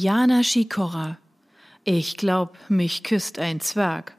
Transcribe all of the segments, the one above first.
Jana Schikora. Ich glaub, mich küsst ein Zwerg.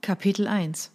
Kapitel 1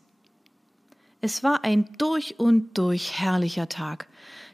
Es war ein durch und durch herrlicher Tag.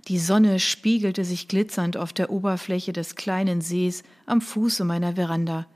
Die Sonne spiegelte sich glitzernd auf der Oberfläche des kleinen Sees am Fuße meiner Veranda.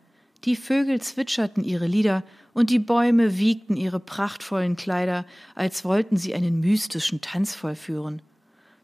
Die Vögel zwitscherten ihre Lieder und die Bäume wiegten ihre prachtvollen Kleider, als wollten sie einen mystischen Tanz vollführen.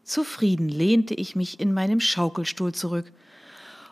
Zufrieden lehnte ich mich in meinem Schaukelstuhl zurück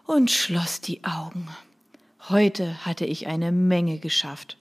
und schloss die Augen. Heute hatte ich eine Menge geschafft.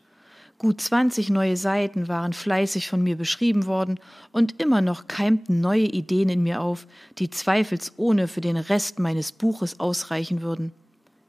Gut zwanzig neue Seiten waren fleißig von mir beschrieben worden, und immer noch keimten neue Ideen in mir auf, die zweifelsohne für den Rest meines Buches ausreichen würden.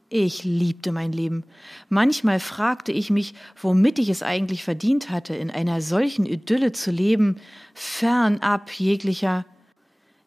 Ich liebte mein Leben. Manchmal fragte ich mich, womit ich es eigentlich verdient hatte, in einer solchen Idylle zu leben, fernab jeglicher.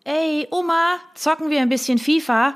Ey, Oma, zocken wir ein bisschen FIFA?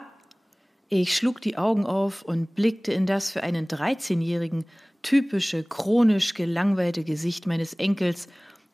Ich schlug die Augen auf und blickte in das für einen Dreizehnjährigen typische, chronisch gelangweilte Gesicht meines Enkels,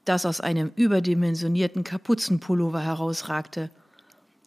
das aus einem überdimensionierten Kapuzenpullover herausragte.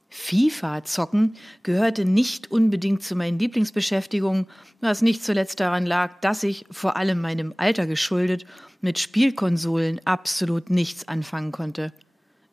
FIFA zocken gehörte nicht unbedingt zu meinen Lieblingsbeschäftigungen, was nicht zuletzt daran lag, dass ich, vor allem meinem Alter geschuldet, mit Spielkonsolen absolut nichts anfangen konnte.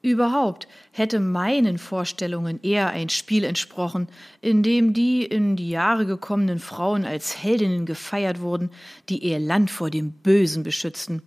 Überhaupt hätte meinen Vorstellungen eher ein Spiel entsprochen, in dem die in die Jahre gekommenen Frauen als Heldinnen gefeiert wurden, die ihr Land vor dem Bösen beschützten.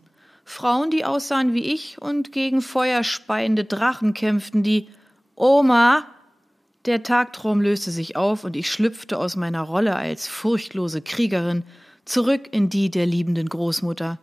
Frauen, die aussahen wie ich und gegen feuerspeiende Drachen kämpften, die Oma. Der Tagtraum löste sich auf und ich schlüpfte aus meiner Rolle als furchtlose Kriegerin zurück in die der liebenden Großmutter.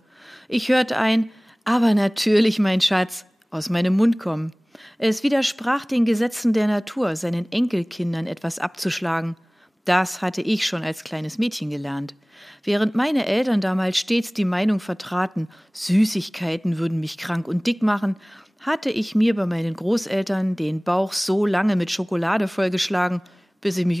Ich hörte ein Aber natürlich, mein Schatz, aus meinem Mund kommen. Es widersprach den Gesetzen der Natur, seinen Enkelkindern etwas abzuschlagen. Das hatte ich schon als kleines Mädchen gelernt. Während meine Eltern damals stets die Meinung vertraten, Süßigkeiten würden mich krank und dick machen, hatte ich mir bei meinen Großeltern den Bauch so lange mit Schokolade vollgeschlagen, bis ich mich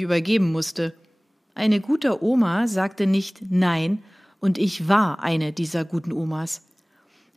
übergeben musste. Eine gute Oma sagte nicht Nein, und ich war eine dieser guten Omas.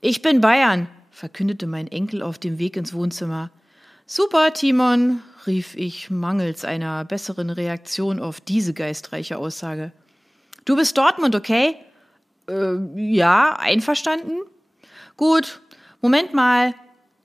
Ich bin Bayern, verkündete mein Enkel auf dem Weg ins Wohnzimmer. Super, Timon, rief ich mangels einer besseren Reaktion auf diese geistreiche Aussage. Du bist Dortmund, okay? Äh, ja, einverstanden? Gut, Moment mal.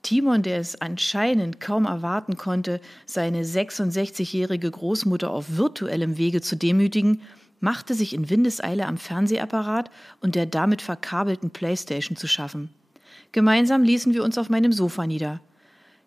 Timon, der es anscheinend kaum erwarten konnte, seine 66-jährige Großmutter auf virtuellem Wege zu demütigen, machte sich in Windeseile am Fernsehapparat und der damit verkabelten Playstation zu schaffen. Gemeinsam ließen wir uns auf meinem Sofa nieder.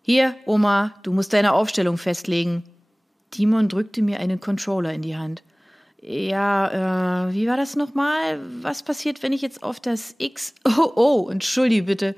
Hier, Oma, du musst deine Aufstellung festlegen. Timon drückte mir einen Controller in die Hand. Ja, äh, wie war das nochmal? Was passiert, wenn ich jetzt auf das X. Oh, oh, entschuldige bitte.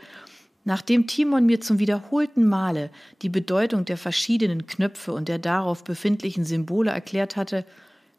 Nachdem Timon mir zum wiederholten Male die Bedeutung der verschiedenen Knöpfe und der darauf befindlichen Symbole erklärt hatte,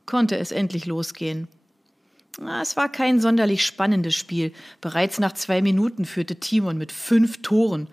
konnte es endlich losgehen. Es war kein sonderlich spannendes Spiel. Bereits nach zwei Minuten führte Timon mit fünf Toren.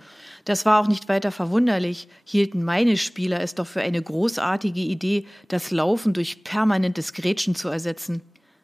Das war auch nicht weiter verwunderlich, hielten meine Spieler es doch für eine großartige Idee, das Laufen durch permanentes Grätschen zu ersetzen.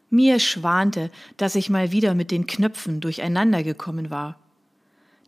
Mir schwante, dass ich mal wieder mit den Knöpfen durcheinander gekommen war.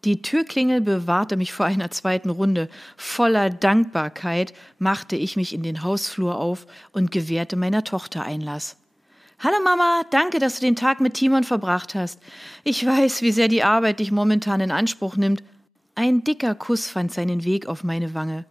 Die Türklingel bewahrte mich vor einer zweiten Runde. Voller Dankbarkeit machte ich mich in den Hausflur auf und gewährte meiner Tochter Einlass. Hallo Mama, danke, dass du den Tag mit Timon verbracht hast. Ich weiß, wie sehr die Arbeit dich momentan in Anspruch nimmt. Ein dicker Kuss fand seinen Weg auf meine Wange.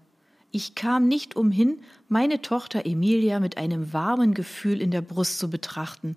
Ich kam nicht umhin, meine Tochter Emilia mit einem warmen Gefühl in der Brust zu betrachten.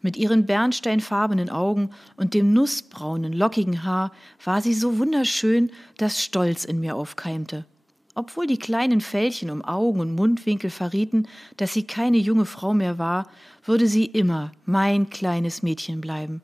Mit ihren bernsteinfarbenen Augen und dem nussbraunen, lockigen Haar war sie so wunderschön, dass Stolz in mir aufkeimte. Obwohl die kleinen Fältchen um Augen und Mundwinkel verrieten, dass sie keine junge Frau mehr war, würde sie immer mein kleines Mädchen bleiben.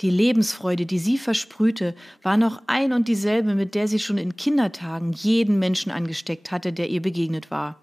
Die Lebensfreude, die sie versprühte, war noch ein und dieselbe, mit der sie schon in Kindertagen jeden Menschen angesteckt hatte, der ihr begegnet war.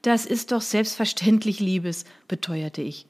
Das ist doch selbstverständlich Liebes, beteuerte ich.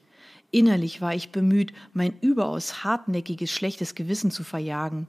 Innerlich war ich bemüht, mein überaus hartnäckiges schlechtes Gewissen zu verjagen.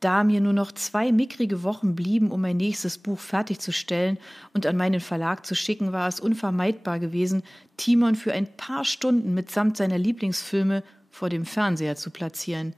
Da mir nur noch zwei mickrige Wochen blieben, um mein nächstes Buch fertigzustellen und an meinen Verlag zu schicken, war es unvermeidbar gewesen, Timon für ein paar Stunden mitsamt seiner Lieblingsfilme vor dem Fernseher zu platzieren.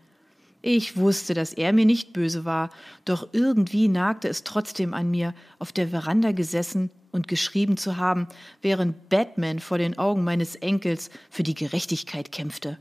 Ich wusste, dass er mir nicht böse war, doch irgendwie nagte es trotzdem an mir, auf der Veranda gesessen und geschrieben zu haben, während Batman vor den Augen meines Enkels für die Gerechtigkeit kämpfte.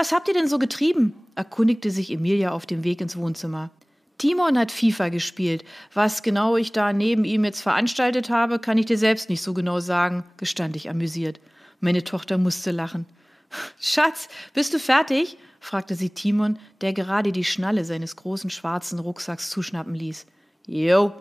Was habt ihr denn so getrieben? erkundigte sich Emilia auf dem Weg ins Wohnzimmer. Timon hat FIFA gespielt. Was genau ich da neben ihm jetzt veranstaltet habe, kann ich dir selbst nicht so genau sagen, gestand ich amüsiert. Meine Tochter musste lachen. Schatz, bist du fertig? fragte sie Timon, der gerade die Schnalle seines großen schwarzen Rucksacks zuschnappen ließ. Jo,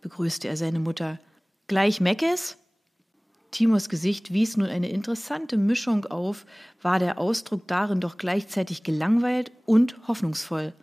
begrüßte er seine Mutter. Gleich Meckes? Timos Gesicht wies nun eine interessante Mischung auf, war der Ausdruck darin doch gleichzeitig gelangweilt und hoffnungsvoll.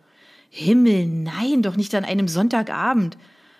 Himmel, nein, doch nicht an einem Sonntagabend.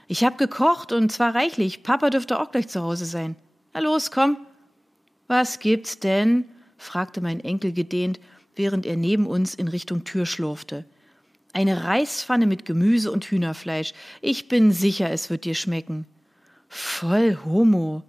Ich hab gekocht und zwar reichlich. Papa dürfte auch gleich zu Hause sein. Na los, komm. Was gibt's denn? fragte mein Enkel gedehnt, während er neben uns in Richtung Tür schlurfte. Eine Reispfanne mit Gemüse und Hühnerfleisch. Ich bin sicher, es wird dir schmecken. Voll Homo.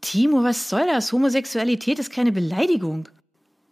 Timo, was soll das? Homosexualität ist keine Beleidigung.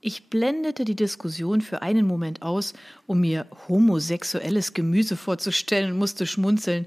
Ich blendete die Diskussion für einen Moment aus, um mir homosexuelles Gemüse vorzustellen und musste schmunzeln.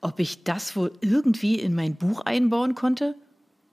Ob ich das wohl irgendwie in mein Buch einbauen konnte?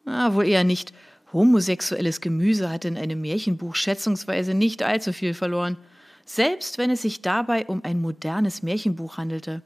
Ah, wohl eher nicht. Homosexuelles Gemüse hatte in einem Märchenbuch schätzungsweise nicht allzu viel verloren, selbst wenn es sich dabei um ein modernes Märchenbuch handelte.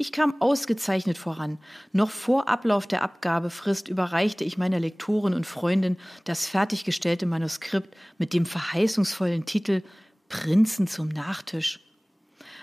Ich kam ausgezeichnet voran. Noch vor Ablauf der Abgabefrist überreichte ich meiner Lektorin und Freundin das fertiggestellte Manuskript mit dem verheißungsvollen Titel Prinzen zum Nachtisch.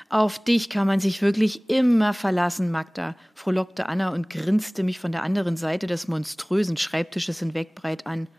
Auf dich kann man sich wirklich immer verlassen, Magda, frohlockte Anna und grinste mich von der anderen Seite des monströsen Schreibtisches hinweg breit an.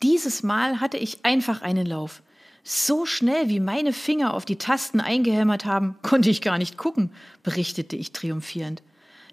Dieses Mal hatte ich einfach einen Lauf. So schnell wie meine Finger auf die Tasten eingehämmert haben, konnte ich gar nicht gucken, berichtete ich triumphierend.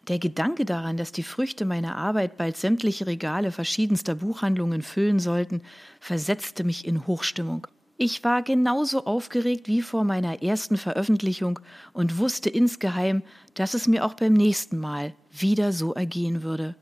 Der Gedanke daran, dass die Früchte meiner Arbeit bald sämtliche Regale verschiedenster Buchhandlungen füllen sollten, versetzte mich in Hochstimmung. Ich war genauso aufgeregt wie vor meiner ersten Veröffentlichung und wusste insgeheim, dass es mir auch beim nächsten Mal wieder so ergehen würde.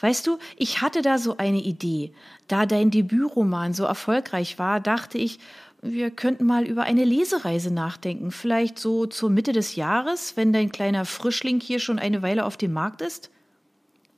Weißt du, ich hatte da so eine Idee. Da dein Debütroman so erfolgreich war, dachte ich, wir könnten mal über eine Lesereise nachdenken. Vielleicht so zur Mitte des Jahres, wenn dein kleiner Frischling hier schon eine Weile auf dem Markt ist?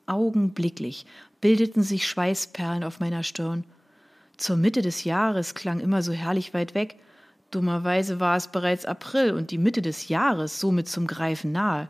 Augenblicklich bildeten sich Schweißperlen auf meiner Stirn. Zur Mitte des Jahres klang immer so herrlich weit weg. Dummerweise war es bereits April und die Mitte des Jahres somit zum Greifen nahe.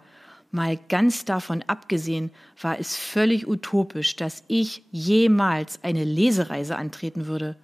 Mal ganz davon abgesehen, war es völlig utopisch, dass ich jemals eine Lesereise antreten würde.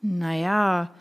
Naja,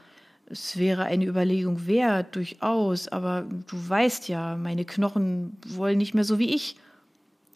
es wäre eine Überlegung wert, durchaus, aber du weißt ja, meine Knochen wollen nicht mehr so wie ich.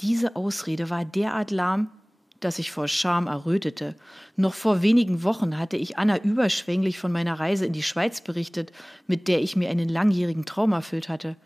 Diese Ausrede war derart lahm, dass ich vor Scham errötete. Noch vor wenigen Wochen hatte ich Anna überschwänglich von meiner Reise in die Schweiz berichtet, mit der ich mir einen langjährigen Traum erfüllt hatte.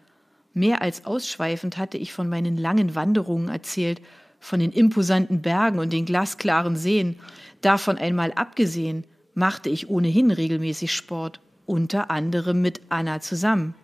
Mehr als ausschweifend hatte ich von meinen langen Wanderungen erzählt, von den imposanten Bergen und den glasklaren Seen. Davon einmal abgesehen, machte ich ohnehin regelmäßig Sport, unter anderem mit Anna zusammen.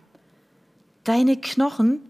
Deine Knochen?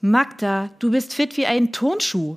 Magda, du bist fit wie ein Turnschuh.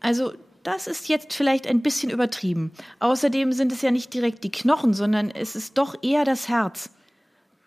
Also, das ist jetzt vielleicht ein bisschen übertrieben. Außerdem sind es ja nicht direkt die Knochen, sondern es ist doch eher das Herz.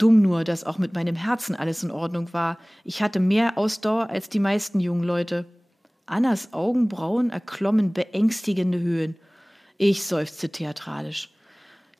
Dumm nur, dass auch mit meinem Herzen alles in Ordnung war. Ich hatte mehr Ausdauer als die meisten jungen Leute. Annas Augenbrauen erklommen beängstigende Höhen. Ich seufzte theatralisch.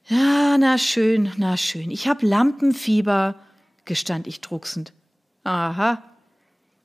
Ja, na schön, na schön. Ich hab Lampenfieber, gestand ich drucksend. Aha.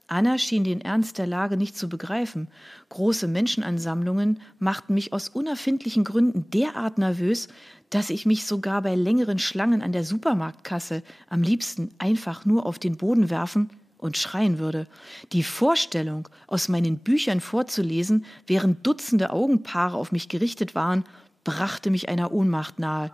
Anna schien den Ernst der Lage nicht zu begreifen. Große Menschenansammlungen machten mich aus unerfindlichen Gründen derart nervös, dass ich mich sogar bei längeren Schlangen an der Supermarktkasse am liebsten einfach nur auf den Boden werfen und schreien würde. Die Vorstellung, aus meinen Büchern vorzulesen, während Dutzende Augenpaare auf mich gerichtet waren, brachte mich einer Ohnmacht nahe.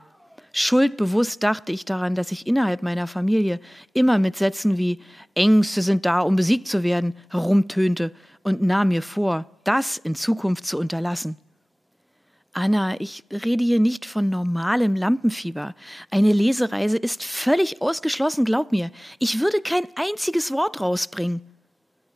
Schuldbewusst dachte ich daran, dass ich innerhalb meiner Familie immer mit Sätzen wie Ängste sind da, um besiegt zu werden, herumtönte und nahm mir vor, das in Zukunft zu unterlassen. Anna, ich rede hier nicht von normalem Lampenfieber. Eine Lesereise ist völlig ausgeschlossen, glaub mir. Ich würde kein einziges Wort rausbringen.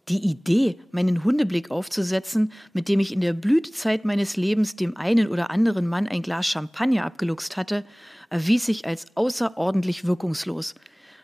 Die Idee, meinen Hundeblick aufzusetzen, mit dem ich in der Blütezeit meines Lebens dem einen oder anderen Mann ein Glas Champagner abgeluchst hatte, erwies sich als außerordentlich wirkungslos.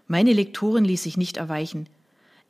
Meine Lektorin ließ sich nicht erweichen.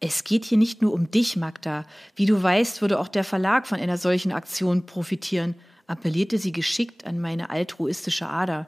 Es geht hier nicht nur um dich, Magda. Wie du weißt, würde auch der Verlag von einer solchen Aktion profitieren, appellierte sie geschickt an meine altruistische Ader.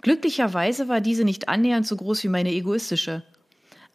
Glücklicherweise war diese nicht annähernd so groß wie meine egoistische.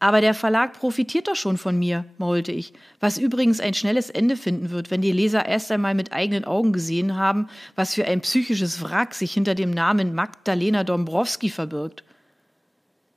Aber der Verlag profitiert doch schon von mir, maulte ich, was übrigens ein schnelles Ende finden wird, wenn die Leser erst einmal mit eigenen Augen gesehen haben, was für ein psychisches Wrack sich hinter dem Namen Magdalena Dombrowski verbirgt.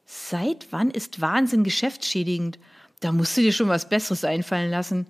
Seit wann ist Wahnsinn geschäftsschädigend? Da musst du dir schon was Besseres einfallen lassen.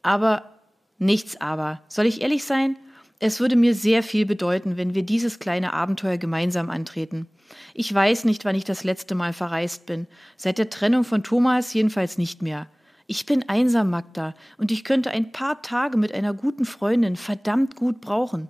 Aber nichts aber. Soll ich ehrlich sein? Es würde mir sehr viel bedeuten, wenn wir dieses kleine Abenteuer gemeinsam antreten. Ich weiß nicht, wann ich das letzte Mal verreist bin. Seit der Trennung von Thomas jedenfalls nicht mehr. Ich bin einsam, Magda, und ich könnte ein paar Tage mit einer guten Freundin verdammt gut brauchen.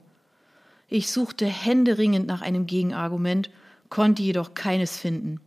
Ich suchte händeringend nach einem Gegenargument, konnte jedoch keines finden.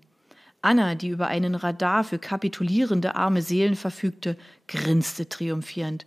Anna, die über einen Radar für kapitulierende arme Seelen verfügte, grinste triumphierend.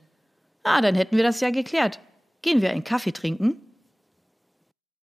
Ah, dann hätten wir das ja geklärt. Gehen wir einen Kaffee trinken?